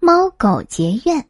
猫狗结怨。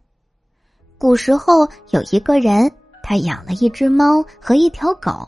古时候有一个人，他养了一只猫和一条狗。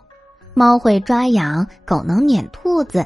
猫会抓痒，狗能撵兔子。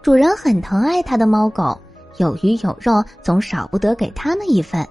主人很疼爱他的猫狗，有鱼有肉，总少不得给他们一份。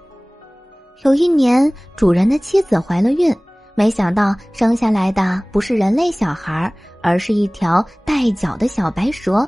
有一年，主人的妻子怀了孕，没想到生下来的不是人类小孩，而是一条带脚的小白蛇。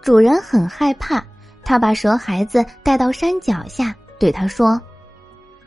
主人很害怕，他把蛇孩子带到山脚下。对他说：“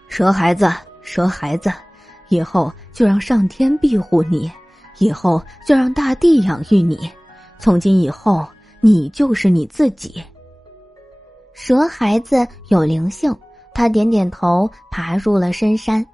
蛇孩子，蛇孩子，以后就让上天庇护你，以后就让大地养育你。从今以后，你就是你自己。”蛇孩子有灵性，他点点头，爬入了深山。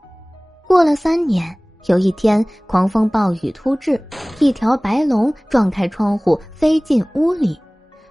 过了三年，有一天狂风暴雨突至，一条白龙撞开窗户飞进屋里，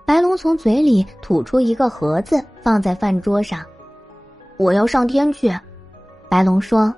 白龙从嘴里吐出一个盒子，放在饭桌上。我要上天去，白龙说：“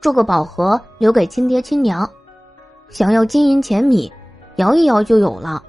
这个宝盒留给亲爹亲娘，想要金银钱米，摇一摇就有了。”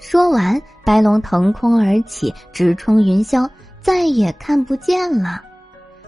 说完，白龙腾空而起，直冲云霄，再也看不见了。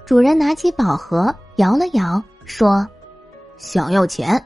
主人拿起宝盒，摇了摇，说：“想要钱。”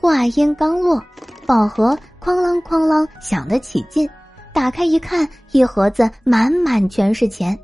话音刚落，宝盒哐啷哐啷响得起劲，打开一看，一盒子满满全是钱。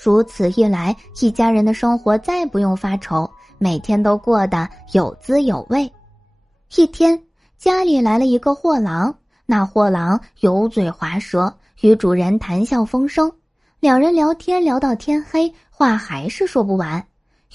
如此一来，一家人的生活再不用发愁，每天都过得有滋有味。一天，家里来了一个货郎，那货郎油嘴滑舌，与主人谈笑风生。两人聊天聊到天黑，话还是说不完，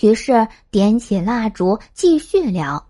于是点起蜡烛继续聊。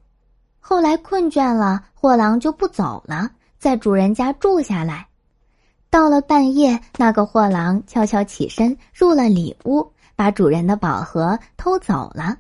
后来困倦了，货郎就不走了，在主人家住下来。到了半夜，那个货郎悄悄起身入了里屋，把主人的宝盒偷走了。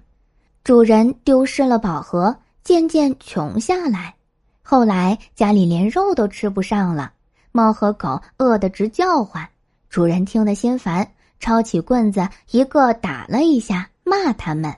主人丢失了宝盒，渐渐穷下来。后来家里连肉都吃不上了，猫和狗饿得直叫唤。主人听得心烦，抄起棍子一个打了一下，骂他们：“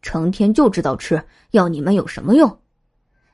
成天就知道吃，要你们有什么用？”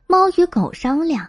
猫与狗商量。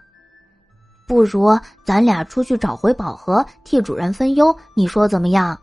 不如咱俩出去找回宝盒，替主人分忧，你说怎么样？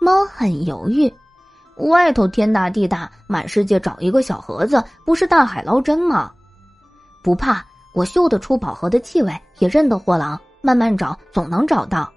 猫很犹豫。外头天大地大，满世界找一个小盒子，不是大海捞针吗？不怕，我嗅得出宝盒的气味，也认得货郎，慢慢找，总能找到。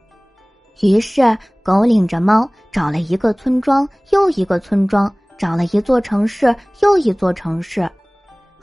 于是狗领着猫找了一个村庄又一个村庄，找了一座城市又一座城市。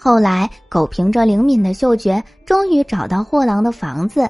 后来，狗凭着灵敏的嗅觉，终于找到货郎的房子。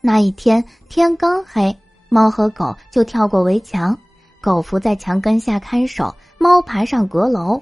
那一天天刚黑，猫和狗就跳过围墙，狗伏在墙根下看守，猫爬上阁楼。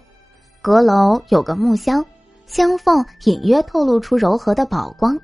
阁楼有个木箱，箱缝隐约透露出柔和的宝光。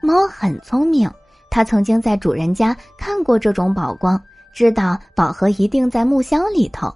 猫很聪明，它曾经在主人家看过这种宝光，知道宝盒一定在木箱里头。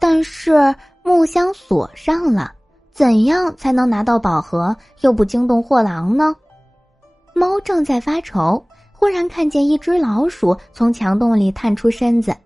但是木箱锁上了。怎样才能拿到宝盒又不惊动货郎呢？猫正在发愁，忽然看见一只老鼠从墙洞里探出身子，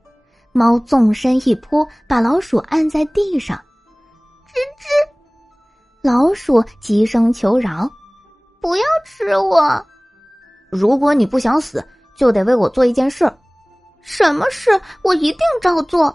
猫纵身一扑，把老鼠按在地上。吱吱，老鼠急声求饶：“不要吃我！如果你不想死，就得为我做一件事。什么事？我一定照做。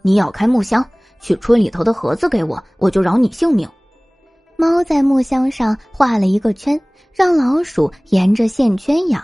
你咬开木箱。”取出里头的盒子给我，我就饶你性命。猫在木箱上画了一个圈，让老鼠沿着线圈咬。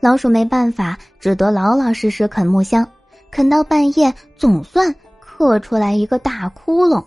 老鼠没办法，只得老老实实啃木箱。啃到半夜，总算刻出来一个大窟窿。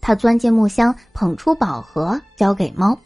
他钻进木箱，捧出宝盒，交给猫。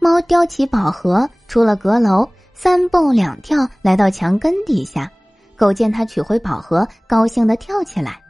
猫叼起宝盒，出了阁楼，三蹦两跳来到墙根底下。狗见他取回宝盒，高兴地跳起来。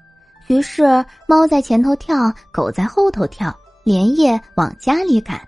于是，猫在前头跳，狗在后头跳，连夜往家里赶。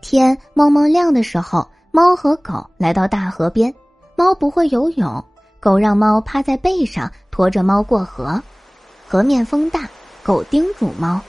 天蒙蒙亮的时候，猫和狗来到大河边。猫不会游泳，狗让猫趴在背上驮着猫过河。河面风大，狗叮嘱猫：“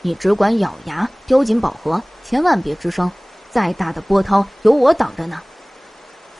你只管咬牙叼紧宝盒，千万别吱声。再大的波涛，有我挡着呢。”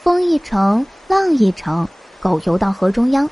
风一程，浪一程，狗游到河中央。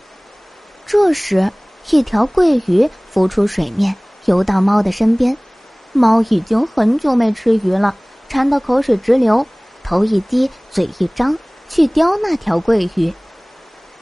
这时。一条桂鱼浮出水面，游到猫的身边。猫已经很久没吃鱼了，馋得口水直流，头一低，嘴一张，去叼那条桂鱼。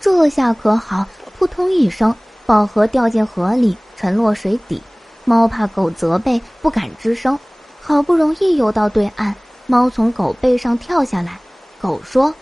这下可好，扑通一声，宝盒掉进河里，沉落水底。猫怕狗责备，不敢吱声。好不容易游到对岸，猫从狗背上跳下来。狗说：“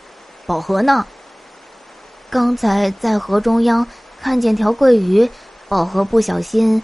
宝盒呢？”刚才在河中央看见条桂鱼，宝盒不小心，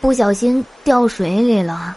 不小心掉水里了。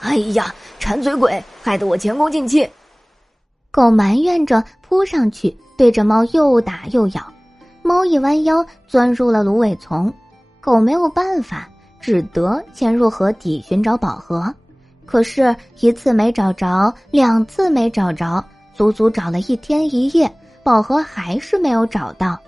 哎呀，馋嘴鬼，害得我前功尽弃。狗埋怨着扑上去，对着猫又打又咬。猫一弯腰，钻入了芦苇丛。狗没有办法，只得潜入河底寻找宝盒。可是，一次没找着，两次没找着，足足找了一天一夜。宝盒还是没有找到，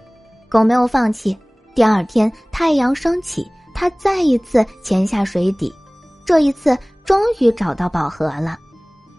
狗没有放弃。第二天太阳升起，他再一次潜下水底，这一次终于找到宝盒了。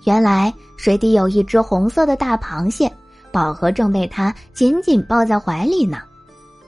原来水底有一只红色的大螃蟹，宝盒正被它紧紧抱在怀里呢。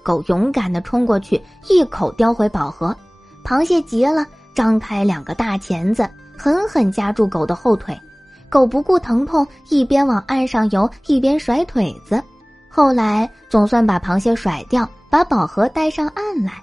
狗勇敢地冲过去，一口叼回宝盒。螃蟹急了，张开两个大钳子，狠狠夹住狗的后腿。狗不顾疼痛，一边往岸上游，一边甩腿子。后来总算把螃蟹甩掉，把宝盒带上岸来。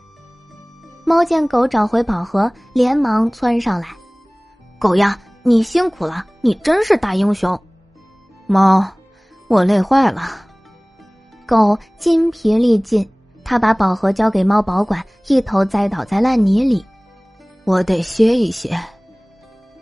猫见狗找回宝盒，连忙窜上来：“狗呀，你辛苦了，你真是大英雄。”猫，我累坏了。狗筋疲力尽，他把宝盒交给猫保管，一头栽倒在烂泥里。我得歇一歇。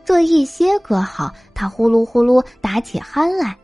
这一歇可好，他呼噜呼噜打起鼾来。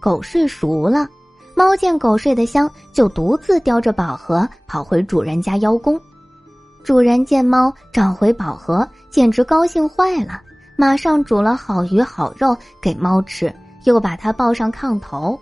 狗睡熟了，猫见狗睡得香，就独自叼着宝盒跑回主人家邀功。主人见猫找回宝盒，简直高兴坏了，马上煮了好鱼好肉给猫吃，又把它抱上炕头。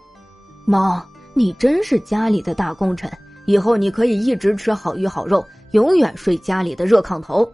猫，你真是家里的大功臣，以后你可以一直吃好鱼好肉，永远睡家里的热炕头。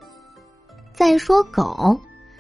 再说狗。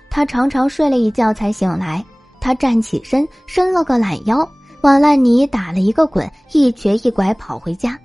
它常常睡了一觉才醒来，它站起身，伸了个懒腰，往烂泥打了一个滚，一瘸一拐跑回家。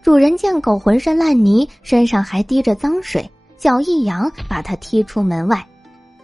主人见狗浑身烂泥，身上还滴着脏水，脚一扬，把它踢出门外。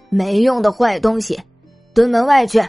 没用的坏东西，蹲门外去。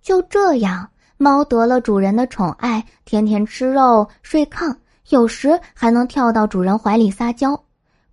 就这样，猫得了主人的宠爱，天天吃肉睡炕，有时还能跳到主人怀里撒娇。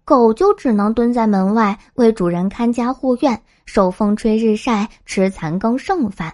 狗就只能蹲在门外为主人看家护院，受风吹日晒，吃残羹剩饭。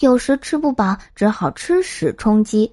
有时吃不饱，只好吃屎充饥。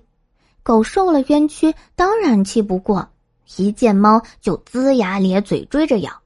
狗受了冤屈，当然气不过，一见猫就龇牙咧嘴追着咬。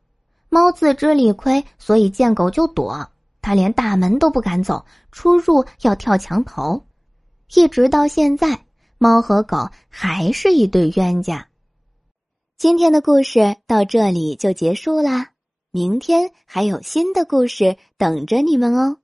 猫自知理亏，所以见狗就躲，它连大门都不敢走，出入要跳墙头。一直到现在，猫和狗还是一对冤家。今天的故事到这里就结束啦，明天还有新的故事等着你们哦，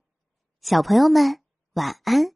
小朋友们晚安。